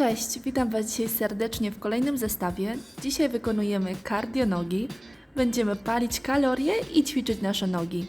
Cześć, witam Was dzisiaj serdecznie w kolejnym zestawie. Dzisiaj wykonujemy cardio nogi. Będziemy palić kalorie i ćwiczyć nasze nogi.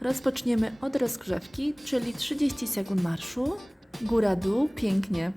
Rozpoczniemy od rozgrzewki, czyli 30 sekund marszu. Góra-dół, pięknie.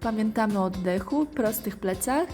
Pamiętamy o oddechu, prostych plecach.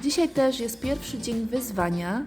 Dzisiaj też jest pierwszy dzień wyzwania.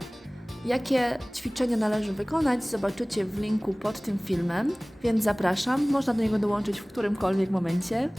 Jakie ćwiczenia należy wykonać, zobaczycie w linku pod tym filmem, więc zapraszam. Można do niego dołączyć w którymkolwiek momencie.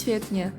Świetnie.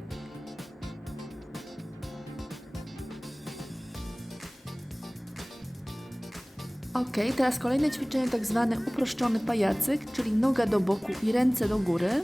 Ok, teraz kolejne ćwiczenie, tak zwany uproszczony pajacyk, czyli noga do boku i ręce do góry.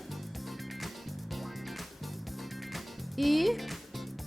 I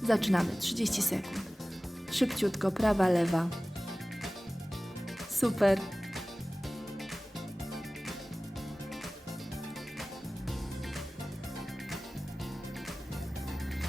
zaczynamy. 30 sekund. Szybciutko, prawa, lewa. Super.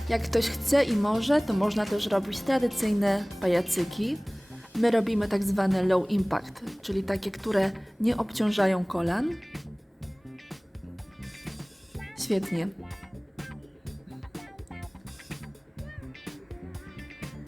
Jak ktoś chce i może, to można też robić tradycyjne pajacyki. My robimy tak zwane low impact, czyli takie, które nie obciążają kolan. Świetnie.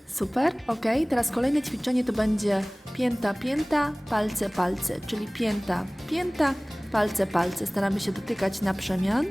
Super, ok. Teraz kolejne ćwiczenie to będzie pięta, pięta, palce, palce, czyli pięta, pięta, palce, palce. Staramy się dotykać na przemian.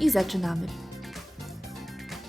I zaczynamy.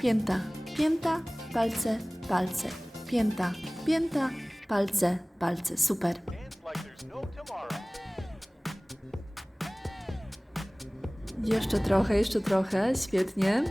Pięta, pięta, palce, palce, pięta, pięta, palce, palce. Super. Jeszcze trochę, jeszcze trochę. Świetnie.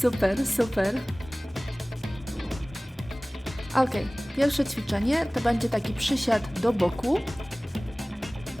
Super, super. Ok, pierwsze ćwiczenie to będzie taki przysiad do boku.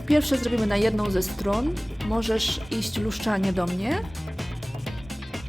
Pierwsze zrobimy na jedną ze stron. Możesz iść luszczanie do mnie.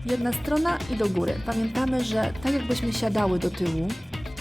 Jedna strona i do góry. Pamiętamy, że tak jakbyśmy siadały do tyłu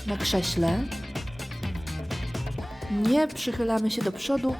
na krześle, nie przychylamy się do przodu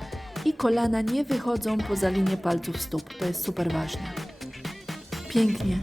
i kolana nie wychodzą poza linię palców stóp. To jest super ważne. Pięknie.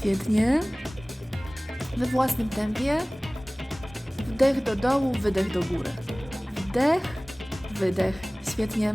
Świetnie. We własnym tempie. Wdech do dołu, wydech do góry. Wdech, wydech. Świetnie.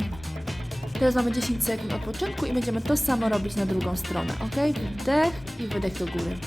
Teraz mamy 10 sekund odpoczynku i będziemy to samo robić na drugą stronę. Ok? Wdech i wydech do góry.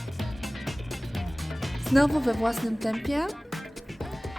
Znowu we własnym tempie.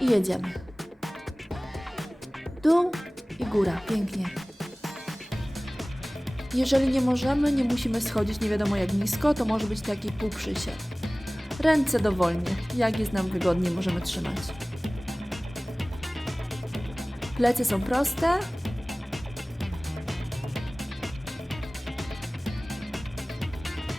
I jedziemy. Dół i góra. Pięknie. Jeżeli nie możemy, nie musimy schodzić nie wiadomo jak nisko, to może być taki półprzysiad. Ręce dowolnie, jak jest nam wygodnie, możemy trzymać. Plecy są proste.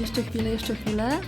Jeszcze chwilę, jeszcze chwilę.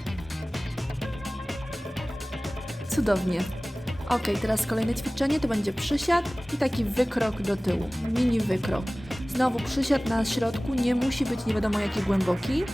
Cudownie. Ok, teraz kolejne ćwiczenie to będzie przysiad i taki wykrok do tyłu, mini wykrok. Znowu przysiad na środku nie musi być nie wiadomo jaki głęboki.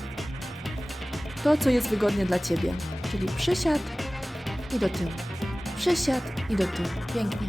To, co jest wygodnie dla Ciebie, czyli przysiad i do tyłu. Przysiad i do tyłu. Pięknie.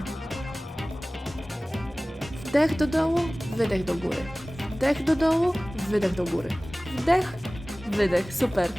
Wdech do dołu, wydech do góry. Wdech do dołu, wydech do góry. Wdech, wydech. Super.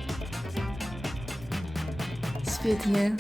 Świetnie.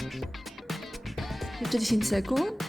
Jeszcze 10 sekund.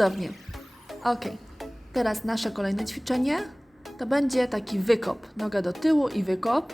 Cudownie. Ok. Teraz nasze kolejne ćwiczenie to będzie taki wykop. Noga do tyłu i wykop.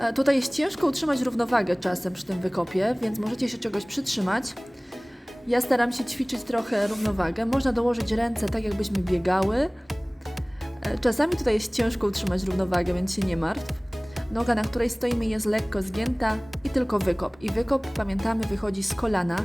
E, tutaj jest ciężko utrzymać równowagę czasem przy tym wykopie, więc możecie się czegoś przytrzymać. Ja staram się ćwiczyć trochę równowagę. Można dołożyć ręce tak, jakbyśmy biegały. E, Czasami tutaj jest ciężko utrzymać równowagę, więc się nie martw. Noga, na której stoimy, jest lekko zgięta i tylko wykop. I wykop, pamiętamy, wychodzi z kolana.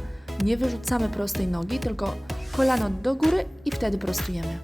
Nie wyrzucamy prostej nogi, tylko kolano do góry i wtedy prostujemy.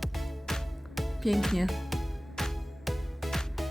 Pięknie.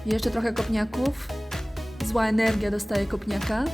Jeszcze trochę kopniaków. Zła energia dostaje kopniaka.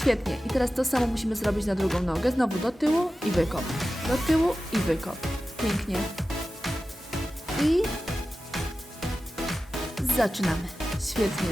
Świetnie. I teraz to samo musimy zrobić na drugą nogę. Znowu do tyłu i wykop. Do tyłu i wykop. Pięknie. I zaczynamy. Świetnie.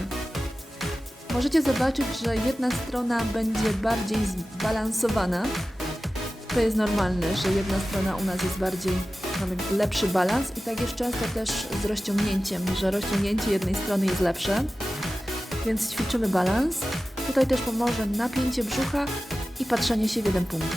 Możecie zobaczyć, że jedna strona będzie bardziej zbalansowana. To jest normalne, że jedna strona u nas jest bardziej, mamy lepszy balans i tak jest często też z rozciągnięciem, że rozciągnięcie jednej strony jest lepsze, więc ćwiczymy balans. Tutaj też pomoże napięcie brzucha i patrzenie się w jeden punkt.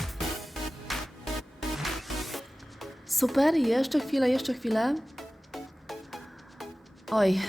Super, jeszcze chwilę, jeszcze chwilę. Oj,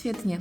świetnie.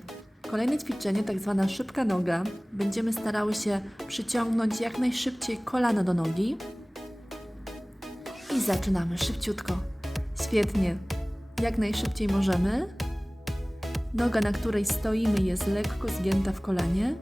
Kolejne ćwiczenie, tak zwana szybka noga. Będziemy starały się przyciągnąć jak najszybciej kolano do nogi. I zaczynamy szybciutko. Świetnie. Jak najszybciej możemy. Noga, na której stoimy, jest lekko zgięta w kolanie.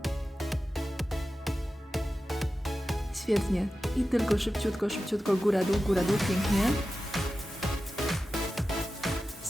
Świetnie. I tylko szybciutko, szybciutko, góra, dół, góra, dół, pięknie.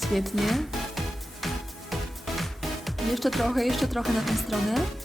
Świetnie. Jeszcze trochę, jeszcze trochę na tę stronę.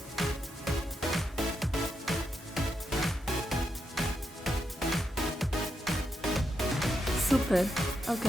Super. Ok,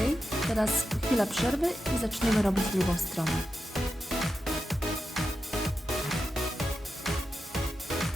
teraz chwila przerwy i zaczniemy robić drugą stronę.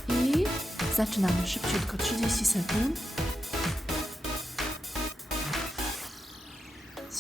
I zaczynamy szybciutko, 30 sekund.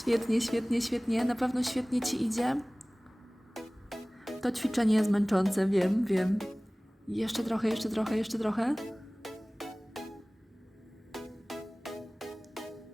Świetnie, świetnie, świetnie. Na pewno świetnie Ci idzie. To ćwiczenie jest męczące, wiem, wiem. Jeszcze trochę, jeszcze trochę, jeszcze trochę.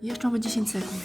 Jeszcze mamy 10 sekund.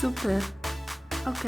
Super. Ok.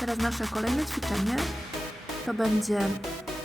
Teraz nasze kolejne ćwiczenie to będzie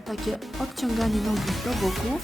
takie odciąganie nogi do boku.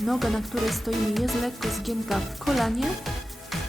Noga, na której stoimy, jest lekko zgięta w kolanie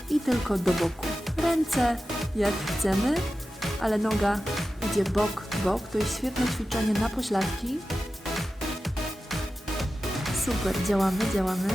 i tylko do boku. Ręce jak chcemy, ale noga idzie bok, bok. To jest świetne ćwiczenie na pośladki. Super, działamy, działamy.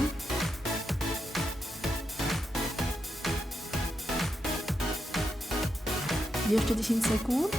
Jeszcze 10 sekund.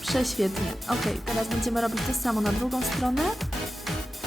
Prześwietnie. Ok, teraz będziemy robić to samo na drugą stronę.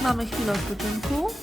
Mamy chwilę odpoczynku.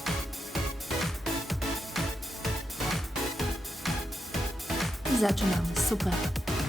Zaczynamy. Super.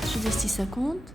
30 sekund.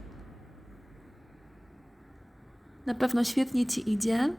Na pewno świetnie Ci idzie.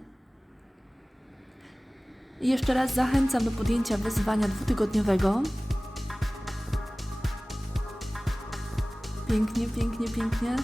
I jeszcze raz zachęcam do podjęcia wyzwania dwutygodniowego. Pięknie, pięknie, pięknie.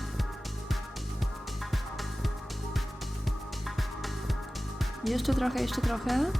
Jeszcze trochę, jeszcze trochę.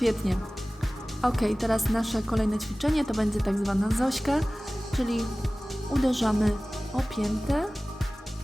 Świetnie. Ok, teraz nasze kolejne ćwiczenie to będzie tak zwana Zośka, czyli uderzamy o piętę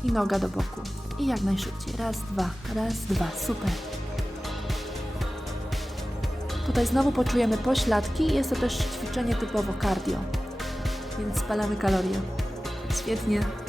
i noga do boku. I jak najszybciej. Raz, dwa, raz, dwa. Super. Tutaj znowu poczujemy pośladki. Jest to też ćwiczenie typowo cardio, więc spalamy kalorie. Świetnie.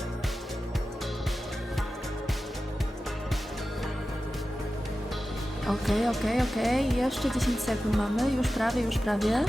Ok, ok, ok. Jeszcze 10 sekund mamy. Już prawie, już prawie.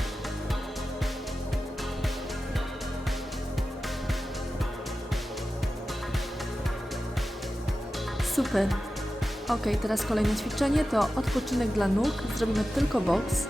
Super. Ok, teraz kolejne ćwiczenie to odpoczynek dla nóg. Zrobimy tylko boks.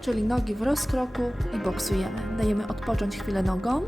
Czyli nogi w rozkroku i boksujemy. Dajemy odpocząć chwilę nogą,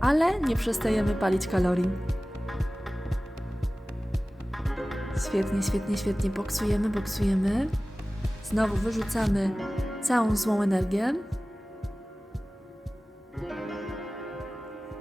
ale nie przestajemy palić kalorii. Świetnie, świetnie, świetnie. Boksujemy, boksujemy. Znowu wyrzucamy całą złą energię.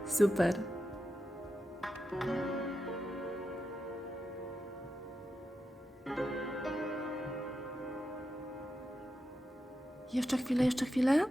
Super. Jeszcze chwilę, jeszcze chwilę.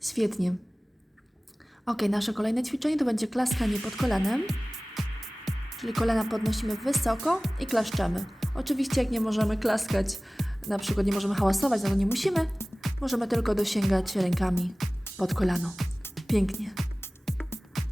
Świetnie. Ok, nasze kolejne ćwiczenie to będzie klaskanie pod kolanem. Czyli kolana podnosimy wysoko i klaszczemy. Oczywiście jak nie możemy klaskać, na przykład nie możemy hałasować, no to nie musimy. Możemy tylko dosięgać rękami pod kolano. Pięknie.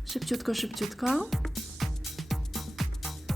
Szybciutko, szybciutko.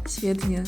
Świetnie.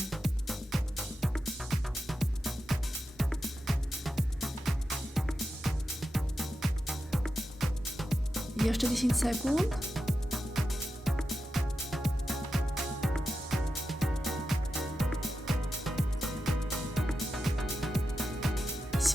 Jeszcze 10 sekund.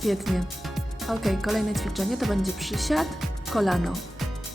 Świetnie. Ok, kolejne ćwiczenie to będzie przysiad, kolano.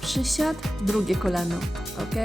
Przysiad, drugie kolano. Ok?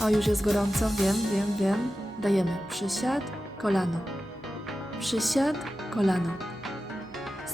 O, już jest gorąco, wiem, wiem, wiem. Dajemy przysiad, kolano. Przysiad, kolano.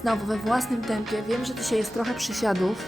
Znowu we własnym tempie. Wiem, że dzisiaj jest trochę przysiadów,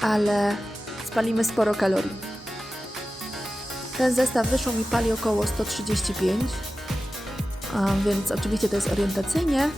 ale spalimy sporo kalorii. Ten zestaw wyszło mi pali około 135, a, więc oczywiście to jest orientacyjnie,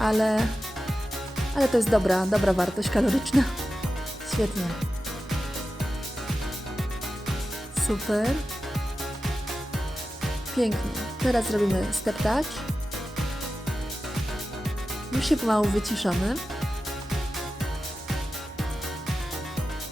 ale, ale to jest dobra, dobra wartość kaloryczna. Świetnie. Super. Pięknie. Teraz zrobimy step touch. Już się pomału wyciszamy.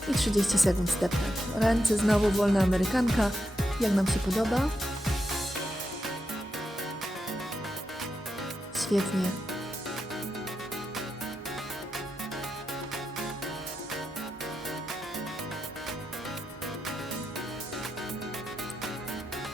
I 30 sekund step touch. Ręce znowu wolna amerykanka, jak nam się podoba. Świetnie.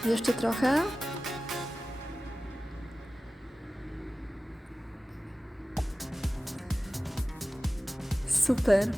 Jeszcze trochę. Super.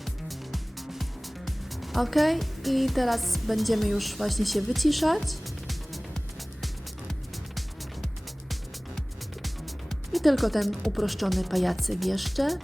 Ok, i teraz będziemy już właśnie się wyciszać. Tylko ten uproszczony pajacyk jeszcze.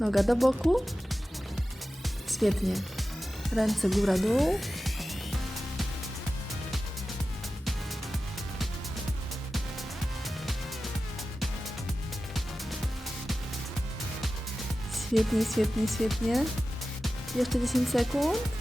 Noga do boku. Świetnie. Ręce góra-dół. Świetnie, świetnie, świetnie. Jeszcze 10 sekund.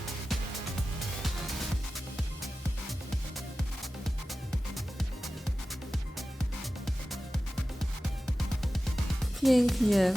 Pięknie.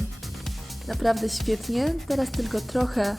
Naprawdę świetnie. Teraz tylko trochę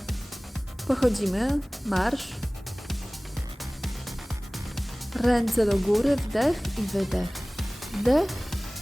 pochodzimy. Marsz. Ręce do góry, wdech i wydech. Wdech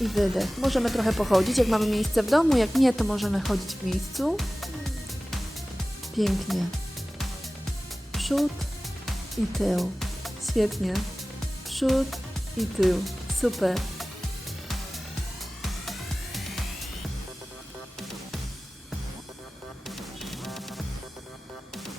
i wydech. Możemy trochę pochodzić, jak mamy miejsce w domu. Jak nie, to możemy chodzić w miejscu. Pięknie. Przód i tył. Świetnie. Przód i tył. Super.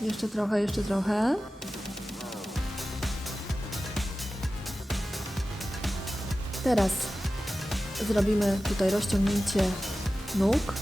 Jeszcze trochę, jeszcze trochę. Teraz zrobimy tutaj rozciągnięcie nóg.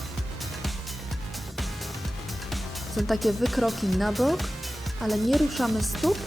Są takie wykroki na bok, ale nie ruszamy stóp,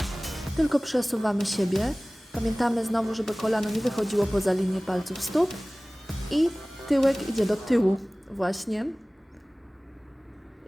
tylko przesuwamy siebie. Pamiętamy znowu, żeby kolano nie wychodziło poza linię palców stóp i tyłek idzie do tyłu właśnie.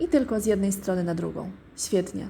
I tylko z jednej strony na drugą. Świetnie.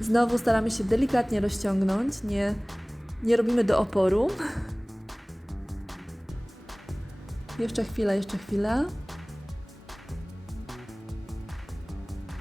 Znowu staramy się delikatnie rozciągnąć, nie, nie robimy do oporu. Jeszcze chwila, jeszcze chwila.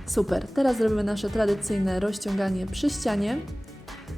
Super. Teraz zrobimy nasze tradycyjne rozciąganie przy ścianie,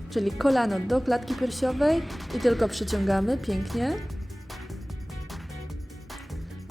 czyli kolano do klatki piersiowej i tylko przyciągamy pięknie.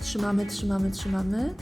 Trzymamy, trzymamy, trzymamy.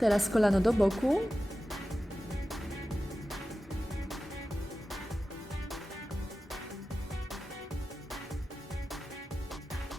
Teraz kolano do boku.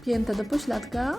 Pięta do pośladka.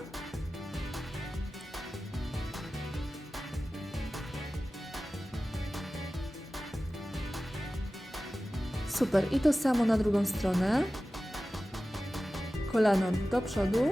Super. I to samo na drugą stronę. Kolano do przodu.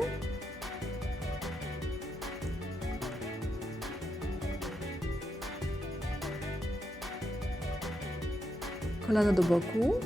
Kolano do boku.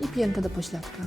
I pięta do pośladka.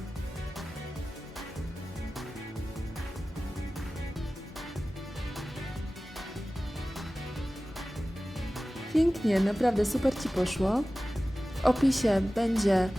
Pięknie, naprawdę super Ci poszło. W opisie będzie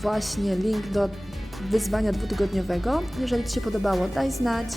właśnie link do wyzwania dwutygodniowego. Jeżeli Ci się podobało, daj znać,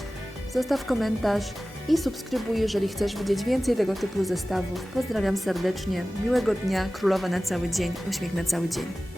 zostaw komentarz i subskrybuj, jeżeli chcesz widzieć więcej tego typu zestawów. Pozdrawiam serdecznie, miłego dnia, królowa na cały dzień, uśmiech na cały dzień.